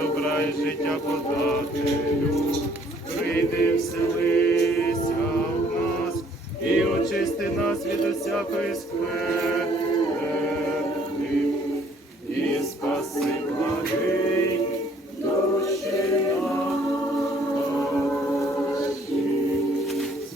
добра і життя подателю, прийди вселися в нас і очисти нас від усякої скверни,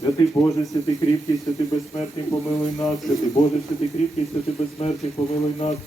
Святий Боже, святий кріпкий, святий безсмертний, помилуй нас, святий Боже, святий кріпкий, святий безсмертний, помилуй нас,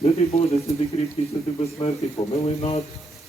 святий Боже, святий кріпкий, святий безсмертний, помилуй нас.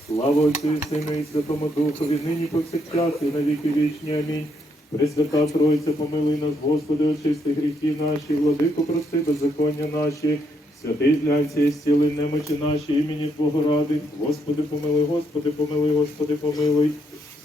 Слава Отцю і Сину і Святому Духові, нині повсякчас і на віки вічні. Амінь. Пресвята Тройця, помилуй нас, Господи, очисти гріхи наші, владико, прости беззаконня наші, святий зглянься і зціли немочі наші, імені Твого ради. Господи, помилуй, Господи, помилуй, Господи, помилуй.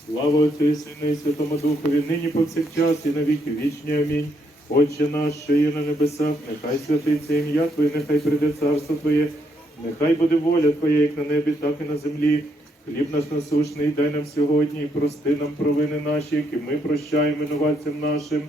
Слава Отцю і Сину і Святому Духові, нині повсякчас і на віки вічні. Амінь. Отче наш, що є на небесах, нехай святиться ім'я Твоє, нехай прийде царство Твоє, нехай буде воля Твоя, як на небі, так і на землі. Хліб наш насушний дай нам сьогодні, і прости нам провини наші, які ми прощаємо винуватцям нашим.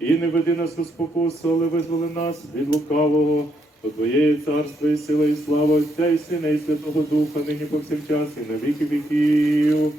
І не веди нас у спокусу, але визволи нас від лукавого. До Твоєї царства і сила, і слава Отця і Сина, і Святого Духа, нині повсякчас, і на віки віків.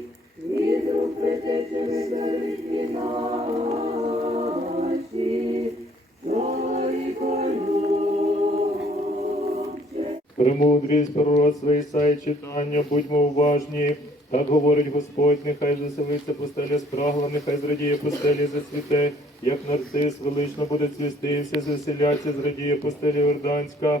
Пророцтва Ісаї читання, будьмо уважні. Так говорить Господь, нехай заселиться пустеля спрагла, нехай зрадіє пустелі зацвіте, як нарцис велично буде цвісти, і все заселяться, зрадіє пустелі Йорданська,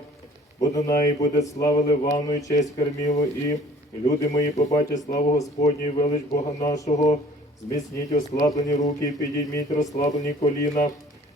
бо до неї буде слава Ливану і честь Кармілу, і люди мої побачать славу Господню і велич Бога нашого. Зміцніть ослаблені руки і підійміть розслаблені коліна.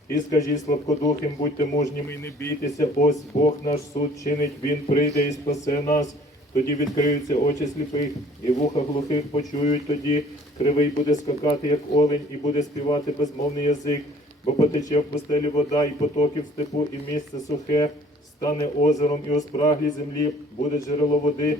І скажіть слабкодухим, будьте мужніми і не бійтеся, ось Бог наш суд чинить, Він прийде і спасе нас. Тоді відкриються очі сліпих, і вуха глухих почують тоді. Кривий буде скакати, як олень, і буде співати безмовний язик, бо потече в пустелі вода, і потоки в степу, і місце сухе, стане озером, і у спраглій землі буде джерело води.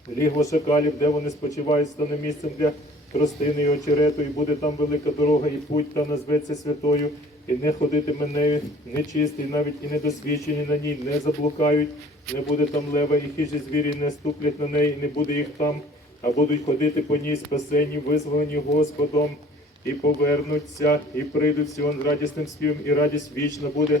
Лігво шакалів, де вони спочивають, стане місцем для тростини і очерету, і буде там велика дорога, і путь та назветься святою, і не ходитиме нею нечистий, навіть і недосвідчені на ній не заблукають, не буде там лева, і хижі звірі не ступлять на неї, не буде їх там, а будуть ходити по ній спасені, визволені Господом, і повернуться, і прийдуть Сіон радісним співом, і радість вічна буде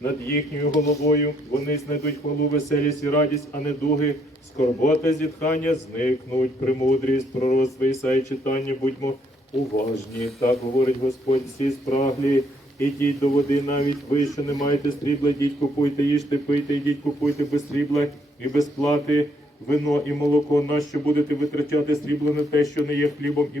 над їхньою головою. Вони знайдуть хвалу, веселість і радість, а не дуги, скорбота, зітхання зникнуть. Премудрість, пророцтво Ісаї читання, будьмо уважні. Так говорить Господь, всі спраглі. Ідіть до води, навіть ви, що не маєте срібла, йдіть купуйте, їжте, пийте, ідіть купуйте без срібла і без плати. Вино і молоко, нащо будете витрачати срібло на те, що не є хлібом, і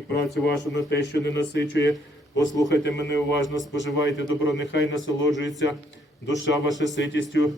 працю вашу на те, що не насичує. Послухайте мене уважно, споживайте добро, нехай насолоджується душа ваша ситістю.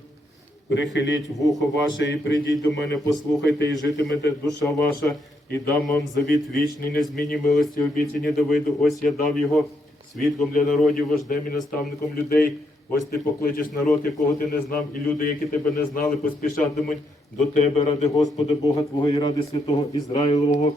Прихиліть вухо ваше і прийдіть до мене, послухайте, і житимете душа ваша, і дам вам завіт вічний, незмінні милості, обіцяні Давиду. Ось я дав його світлом для народів, вождем і наставником людей. Ось ти покличеш народ, якого ти не знав, і люди, які тебе не знали, поспішатимуть до тебе ради Господа Бога Твого і ради святого Ізраїлового.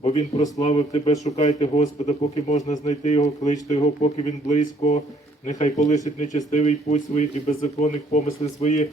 Бо він прославив тебе, шукайте Господа, поки можна знайти його, кличте його, поки він близько. Нехай полишить нечестивий путь свій і беззаконних помисли свої,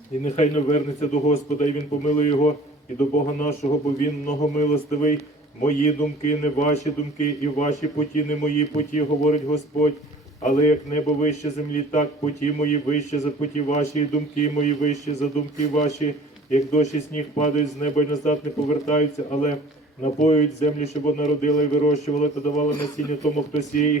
і нехай не вернеться до Господа, і він помилує його і до Бога нашого, бо він многомилостивий. Мої думки, не ваші думки, і ваші путі, не мої путі, говорить Господь. Але як небо вище землі, так путі мої вище за путі ваші, і думки мої вище за думки ваші. Як дощ і сніг падають з неба і назад не повертаються, але напоюють землю, щоб вона родила і вирощувала та давала насіння тому, хто сіє, і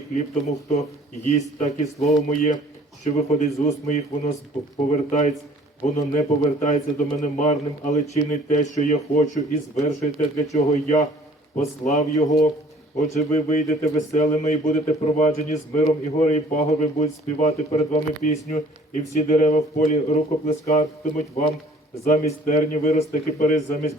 хліб тому, хто їсть, так і слово моє, що виходить з уст моїх, воно повертається, воно не повертається до мене марним, але чинить те, що я хочу, і звершує те, для чого я послав його. Отже, ви вийдете веселими і будете проваджені з миром, і гори, і пагорби будуть співати перед вами пісню, і всі дерева в полі рукоплескатимуть вам. Замість терні виросте кипарис, замість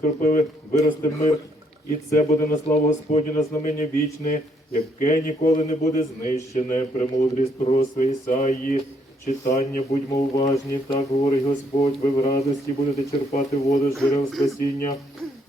кропиви виросте мир. І це буде на славу Господню, на знамення вічне, яке ніколи не буде знищене. Премудрість пророцтва Ісаї. Читання, будьмо уважні, так говорить Господь, ви в радості будете черпати воду з джерел спасіння.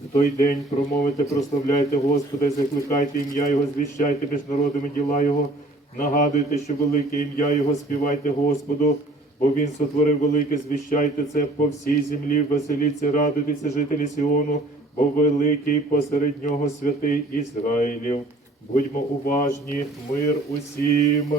В той день промовите, прославляйте Господа, закликайте ім'я Його, звіщайте між народами діла Його, нагадуйте, що велике ім'я Його співайте Господу, бо Він сотворив велике, звіщайте це по всій землі, веселіться, радуйтеся, жителі Сіону, бо великий посеред нього святий Ізраїлів. Будьмо уважні, мир усім,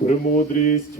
премудрість.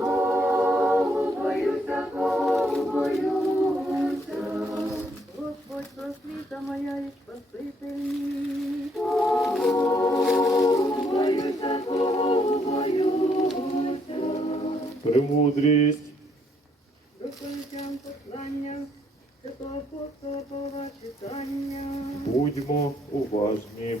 Уважні.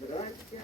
Браття,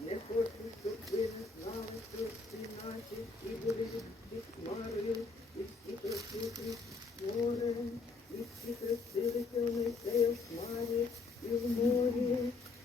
не хочу, щоб ви не знали, що всі наші були від хмарою, і всі просили морем, і всі хрестилися в Мойсея в хмарі і в морі,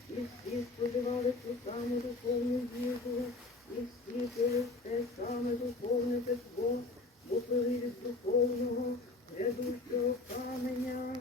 і всі споживали ту саму духовну їжу, і всі пили те саме духовне питво, бо пили від духовного грядущого каменя.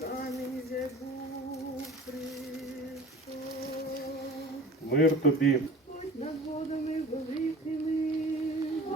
Камінь же був Христос. Мир тобі. Над водами великими.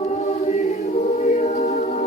Аллилуйя,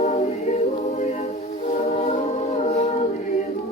аллилуйя, аллилуйя.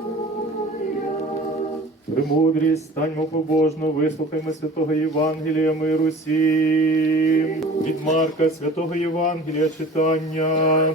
Премудрість, станьмо побожно, вислухаймо святого Євангелія миру всім. Від Марка святого Євангелія читання.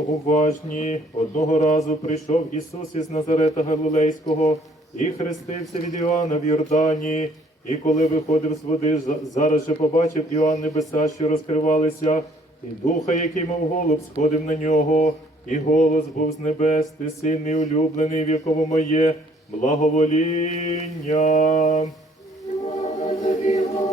Будьмо уважні. Одного разу прийшов Ісус із Назарета Галилейського і хрестився від Іоанна в Йордані. І коли виходив з води, зараз же побачив Іоанн небеса, що розкривалися, і духа, який мов голуб, сходив на нього, і голос був з небес, ти син мій улюблений, в якому моє благовоління.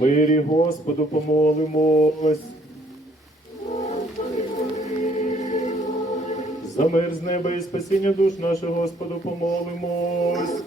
Мирі Господу помолимось. За мир з неба і спасіння душ наших Господу помолимось.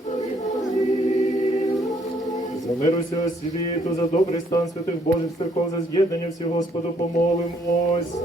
За мир усього світу, за добрий стан святих Божих церков, за з'єднання всіх Господу помолимось.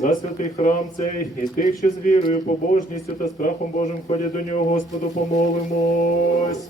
За святий храм цей і тих, що з вірою, побожністю та страхом Божим ходять до нього, Господу помолимось.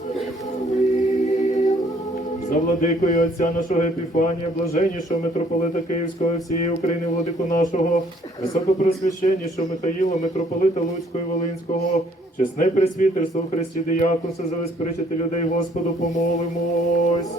За владикою Отця нашого Епіфанія, блаженнішого митрополита Київського всієї України, владику нашого, високопросвященнішого Михаїла, митрополита Луцького і Волинського, чесне пресвітерство в Христі Дияконса, за виспричити людей, Господу помолимось.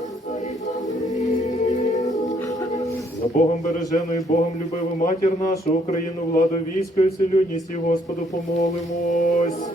За Богом береженою, Богом любиву матір нашу, Україну, владу військо і всю людність, і Господу помолимось.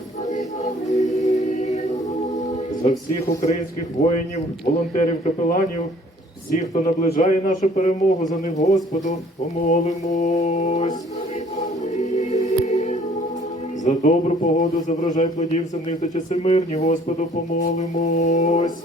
За всіх українських воїнів, волонтерів, капеланів, всіх, хто наближає нашу перемогу, за них Господу помолимось. За добру погоду, за врожай плодів земних та часи мирні, Господу помолимось.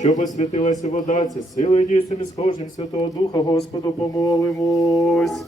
Щоб освятилася вода, ця силою дійсним і схожим Святого Духа, Господу помолимось.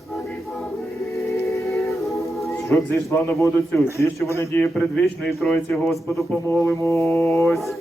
Щоб зійшла на воду цю, ті, що вони діє предвічної Тройці, Господу помолимось.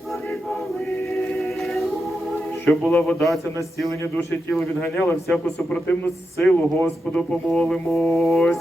Щоб була вода ця на зцілення душі тіла, відганяла всяку супротивну силу, Господу помолимось.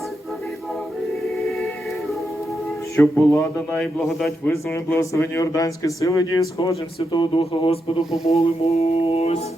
Щоб була дана і благодать визволення благословення Йорданської сили, діє схожим Святого Духа, Господу помолимось.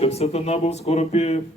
Щоб сатана був скоро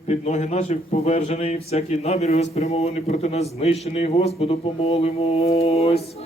під ноги наших повержений, всякий намір його спрямований проти нас знищений, Господу помолимось.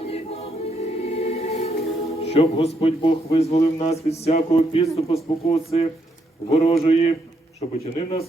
Щоб Господь Бог визволив нас від всякого підступу спокуси ворожої, щоб учинив нас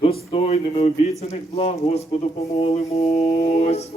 достойними обіцяних благ, Господу помолимось.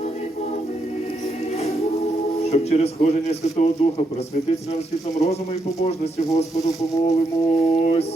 Щоб через схоження Святого Духа просвітитися нам світлом розуму і побожності, Господу помолимось.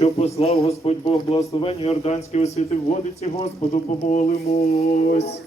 Щоб послав Господь Бог благословення Йорданські освіти водиці, Господу помолимось.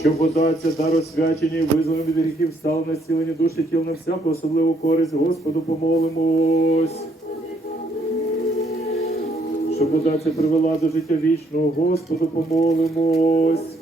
Щоб вода ця дар освячення і визволення від гріхів стала на зцілення душі тіл на всяку особливу користь, Господу помолимось. Щоб вода привела до життя вічного, Господу помолимось.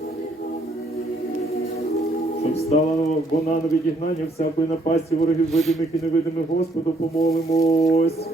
Щоб стала вона на відігнання всякої напасті ворогів видимих і невидимих, Господу помолимось.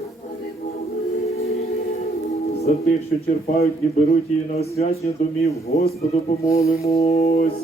За тих, що черпають і беруть її на освячення домів, Господу помолимось.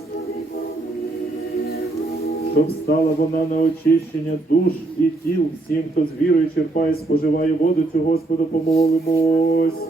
Щоб стала вона на очищення душ і тіл всім, хто з вірою черпає, споживає воду, цю Господу помолимось.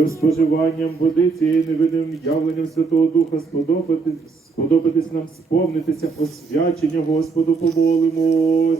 Щоб споживанням води цієї невидимим явленням Святого Духа сподобатись, сподобатись нам сповнитися освячення, Господу помолимось.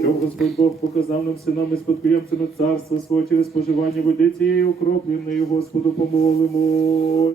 Щоб Господь Бог показав нам синами спадкоємцями царства свого через споживання води цієї окропленої, Господу помолимо.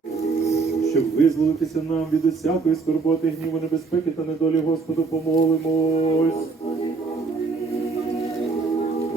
Щоб визволитися нам від усякої скорботи, гніву, небезпеки та недолі, Господу помолимось.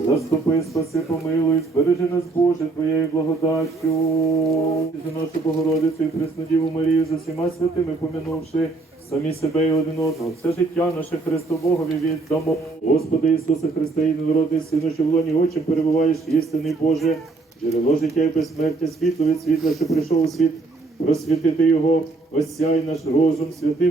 Заступи, спаси, помилуй, збережи нас, Боже, Твоєю благодаттю. За нашу Богородицю і Преснодіву Марію, за всіма святими помінувши самі себе і один одного. Все життя наше Христу Богові віддамо. Господи Ісусе Христа, і народний Сину, що в лоні очим перебуваєш, істинний Боже, джерело життя і безсмертя, світло від світла, що прийшов у світ, просвітити Його, осяй наш розум святим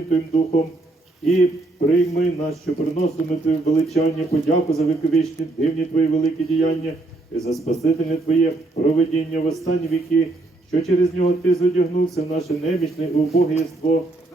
Твоїм Духом. І прийми нас, що приносимо Твоє величання, подяку за віковічні дивні Твої великі діяння і за спасительне Твоє проведіння в останні віки, що через нього Ти задягнувся в наше немічне і убоге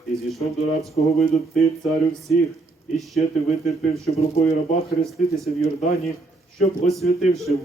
і зійшов до рабського виду. Ти, царю всіх, і ще ти витерпів, щоб рукою раба хреститися в Йордані, щоб, освятивши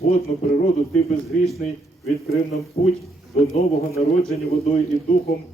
водну природу, ти безгрішний, відкрив нам путь до нового народження водою і духом,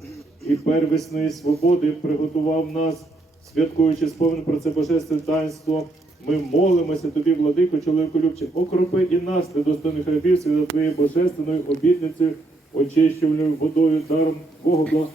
і первісної свободи приготував нас, святкуючи сповнено про це божественне таїнство. Ми молимося тобі, владико, чоловіколюбче, окропи і нас, недостойних рабів, свята твоєю божественною обітницею, очищувальною водою, даром Твого бла-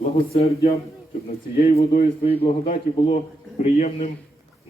благосердя, щоб над цією водою з твоєї благодаті було приємним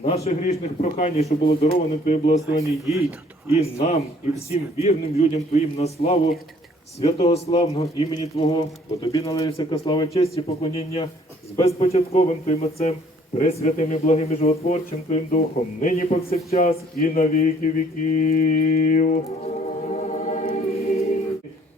наших грішних прохань, щоб було дароване Твоє благословення їй і нам, і всім вірним людям Твоїм на славу святого славного імені Твого, бо Тобі належить слава честь і поклоніння з безпочатковим Твоїм Отцем, пресвятим і благим і животворчим Твоїм Духом, нині повсякчас і на віки віків.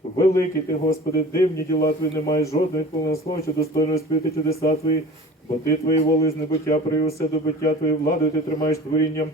Великий ти, Господи, дивні діла Твої, немає жодної хвилини слова, що достойно спити чудеса Твої, бо Ти Твої воли з небуття привів все до буття Твоєю владою, Ти тримаєш творінням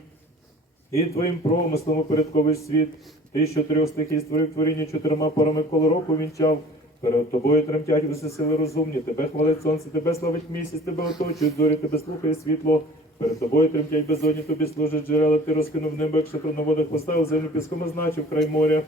і твоїм промислом упорядковуєш світ. Ти, що трьох стихій створив творіння чотирма парами коло року вінчав. Перед тобою тремтять усі сили розумні, тебе хвалить сонце, тебе славить місяць, тебе оточують зорі, тебе слухає світло. Перед тобою тремтять безодні, тобі служать джерела, ти розкинув небо, як шатро на водах поставив, землю піском означив край моря.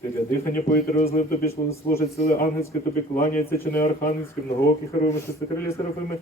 Ти для дихання повітря розлив, тобі служать сили ангельські, тобі кланяється, чи не архангельські, многоокі херовими, шестикрилі серафими.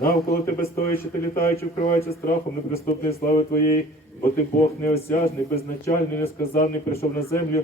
Навколо тебе стоячи, ти літаючи, вкриваючи страхом неприступної слави твоєї, бо ти Бог неосяжний, безначальний, несказаний, прийшов на землю,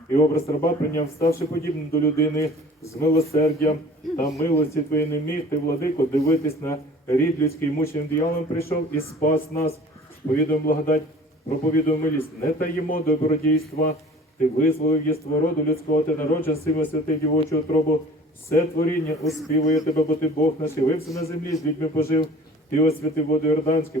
і образ раба прийняв, ставши подібним до людини з милосердям та милості твоєї не міг, ти, владико, дивитись на рід людський мученим діялом прийшов і спас нас, сповідуємо благодать, проповідуємо милість, не таїмо добродійства, Ти визволив єство роду людського, ти народжен сина святих дівочого тробу. Все творіння оспівує тебе, бо ти Бог наш, явився на землі, з людьми пожив. Ти освятив воду Йорданську,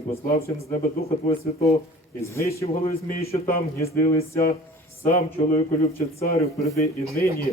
пославши з неба Духа Твого Святого, і знищив голови змії, що там гніздилися. Сам чоловіколюбче царю, приди і нині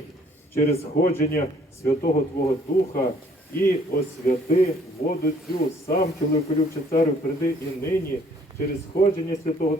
через ходження Святого Твого Духа і освяти воду цю. Сам чоловіколюбче царю, приди і нині через ходження Святого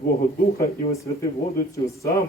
Твого Духа і освяти воду цю. Сам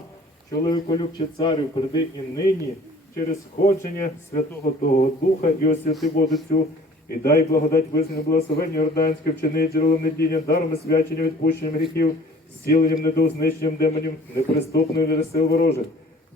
чоловіколюбче царю, приди і нині через ходження Святого Твого Духа і освяти воду цю. І дай благодать визнане благословення Орданське, вчини джерелом надіння, даром освячення, відпущенням гріхів, зціленням недуг, знищенням демонів, неприступною для сил ворожих,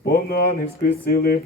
повно ангельської сили,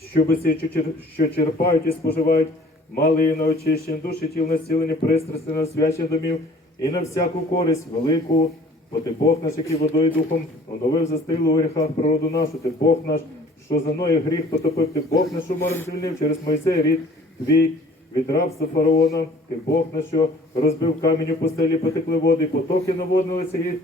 що бесі, що черпають і споживають, мали на очищення душі, тіл на зцілення, пристрасти на освячення домів і на всяку користь велику. Бо ти Бог наш, який водою духом оновив застилу у гріхах природу нашу, ти Бог наш, що за мною гріх потопив, ти Бог наш, що морем звільнив через Мойсей рід твій від рабства фараона, ти Бог на що розбив камінь у пустелі, потекли води, потоки наводнилися і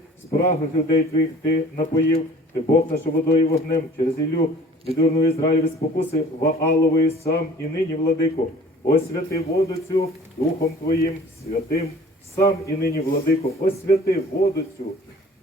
спраглих людей твоїх ти напоїв, ти Бог наш водою вогнем через Іллю відвернув Ізраїль спокуси Ваалової сам і нині, владико, освяти воду цю духом твоїм святим, сам і нині, владико, освяти воду цю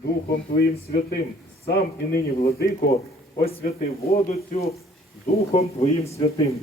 духом твоїм святим, сам і нині, владико, освяти воду цю духом твоїм святим.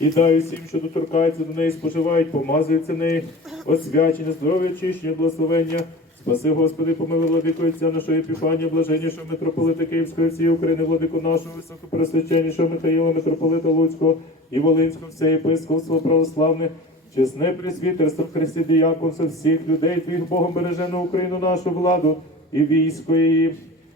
І дай усім, що доторкаються до неї, споживають, помазуються неї, освячення, здоров'я, очищення, благословення. Спаси, Господи, помилуй владико Отця нашого Епіфанія, блаженнішого митрополита Київської всієї України, владику нашого високопресвященнішого Михаїла, митрополита Луцького і Волинського, все єпископство православне, чесне пресвітерство Христі діяконство всіх людей, Твоїх Богом бережену Україну, нашу владу і військо її,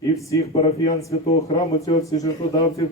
і всіх парафіян святого храму, цього всіх жертводавців,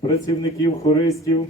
працівників, хористів,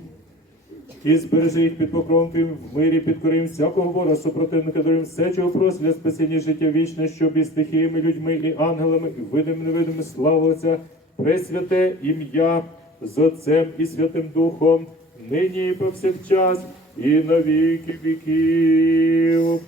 і збережи їх під покровом Твоїм в мирі підкорим всякого ворога, супротивника дорим все, чого просить для спасіння життя вічне, щоб і стихіями, людьми, і ангелами, і видимим невидимим славилося пресвяте ім'я з Отцем і Святим Духом, нині і повсякчас, і на віки віків.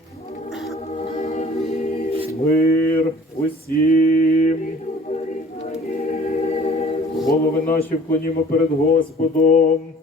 Мир усім. Голови наші вклонімо перед Господом.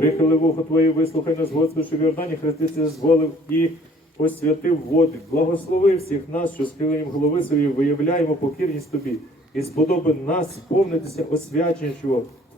Прихили вухо Твоє, вислухай нас, Господи, що в Йордані хреститься зволив і освятив води. Благослови всіх нас, що схиленням голови своєї виявляємо покірність Тобі, і сподоби нас сповнитися освячення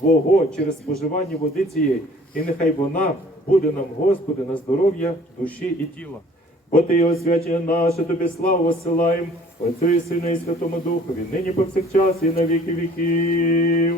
Твого через споживання води цієї, і нехай вона буде нам, Господи, на здоров'я душі і тіла. Бо ти є освячення наше, тобі славу посилаєм, Отцю і Сину і Святому Духові, нині повсякчас і на віки віків.